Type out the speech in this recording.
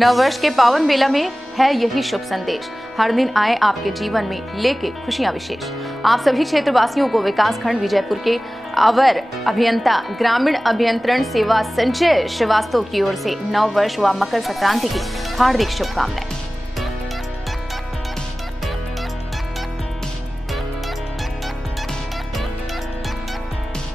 नव वर्ष के पावन बेला में है यही शुभ संदेश। हर दिन आए आपके जीवन में लेके खुशियाँ विशेष। आप सभी क्षेत्रवासियों को विकास खंड विजयपुर के अवर अभियंता, ग्रामीण अभियंत्रण सेवा संचय श्रीवास्तव की ओर से नव वर्ष व मकर संक्रांति की हार्दिक शुभकामनाएँ।